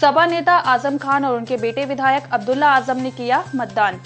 सपा नेता आज़म खान और उनके बेटे विधायक अब्दुल्ला आज़म ने किया मतदान।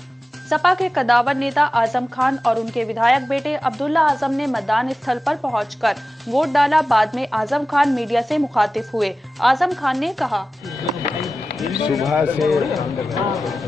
सपा के कदावर नेता आज़म खान और उनके विधायक बेटे अब्दुल्ला आज़म ने मतदान स्थल पर पहुंचकर वोट डाला। बाद में आज़म खान मीडिया से मुखातिब हुए। आज़म खान ने कहा सुबह से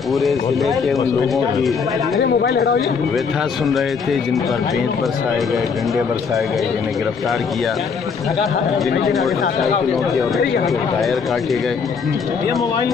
पूरे ज़िले के उन लोगों की व्यथा सुन रहे थे जिन पर पेंट बरसाए गए डंडे बरसाए गए जिन्हें गिरफ़्तार किया जिनकी मोटरसाइकिलों के और टायर काटे गए।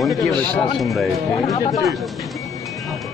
उनकी व्यथा सुन रहे थे।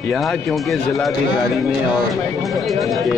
यहाँ क्योंकि जिलाधिकारी ने और उनके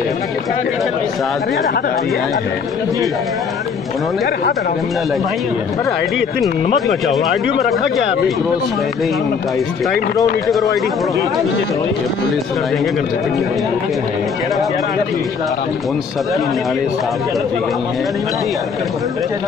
साथ अधिकारी आए हैं उन्होंने क्रिमिनल अरे आईडी इतनी नमक न चाहो आईडी में रखा क्या है रोज पहले ही उनका टाइम नीचे करो आईडी ये पुलिस हैं। उन सब की नारे साफ़ कर दी गई हैं।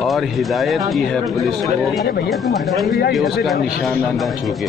और हिदायत की है पुलिस को कि उसका निशाना न चूके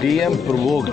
डीएम प्रोवोक्ड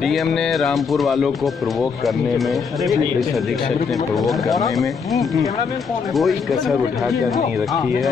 डीएम ने रामपुर वालों को प्रवोक करने में पुलिस अधीक्षक ने प्रवोक करने में कोई कसर उठाकर नहीं रखी है।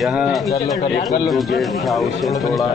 यहाँ एक था उसे थोड़ा।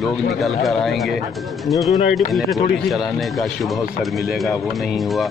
लोग निकल कर आएँगे। न्यूज़ थोड़ी चलाने का शुभ अवसर मिलेगा वो नहीं हुआ।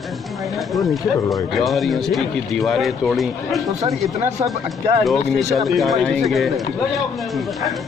तो नीचे कर लो जौहर यूनिवर्सिटी की दीवारें तोड़ी। तो सर इतना सब क्या लोग निकल कर आएँगे।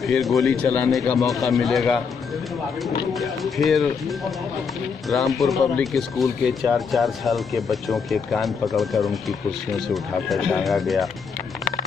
फिर गोली चलाने का मौका मिलेगा। फिर रामपुर पब्लिक स्कूल के चार चार साल के बच्चों के कान पकड़कर उनकी कुर्सियों से उठाकर टांगा गया।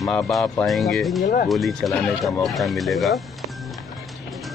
माँ बाप आएँगे गोली चलाने का मौका मिलेगा।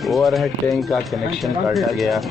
ओवरहेड टैंक का कनेक्शन काटा गया।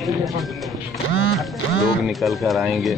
लोग निकल कर आएँगे।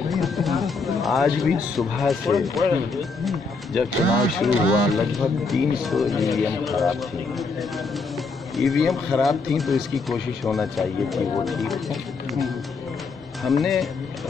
आज भी सुबह से जब चुनाव शुरू हुआ, लगभग 300 ईवीएम खराब थी। ईवीएम खराब थी तो इसकी कोशिश होना चाहिए कि वो ठीक हो। हमने,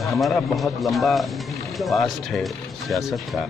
हमारा बहुत लंबा पास्ट है सियासत का।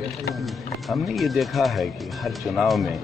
हमने ये देखा है कि हर चुनाव में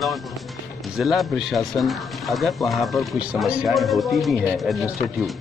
ज़िला प्रशासन अगर वहाँ पर कुछ समस्याएँ होती भी हैं एडमिनिस्ट्रेटिव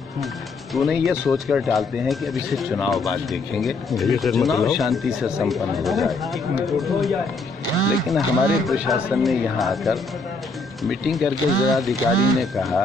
तो उन्हें ये सोच कर टालते हैं कि अब इसे चुनाव बाद देखेंगे। चुनाव शांति से संपन्न हो जाए। लेकिन हमारे प्रशासन ने यहाँ आकर मीटिंग करके जिलाधिकारी ने कहा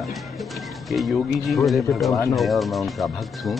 कि योगी जी मेरे भगवान हैं और मैं उनका भक्त हूँ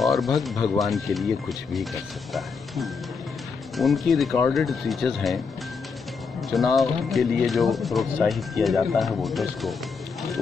और भक्त भगवान के लिए कुछ भी कर सकता है। उनकी रिकॉर्डेड स्पीचेस हैं। चुनाव के लिए जो प्रोत्साहित किया जाता है वोटर्स को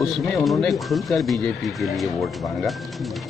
उसमें उन्होंने खुलकर बीजेपी के लिए वोट मांगा।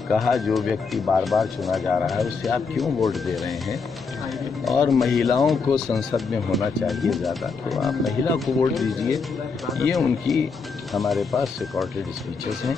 कहा जो व्यक्ति बार बार चुना जा रहा है उससे आप क्यों वोट दे रहे हैं? और महिलाओं को संसद में होना चाहिए ज़्यादा तो आप महिला को वोट दीजिए। ये उनकी हमारे पास रिकॉर्डेड स्पीचेस हैं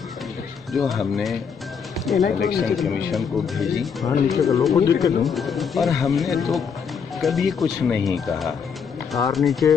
जो हमने इलेक्शन कमीशन को भेजी। हाँ और हमने तो कभी कुछ नहीं कहा। आर नीचे।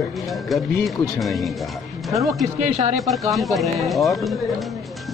कभी कुछ नहीं कहा। सर वो किसके इशारे पर काम कर रहे हैं? और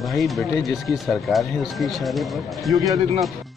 भाई बेटे जिसकी सरकार है उसके इशारे पर। योगी आदित्यनाथ।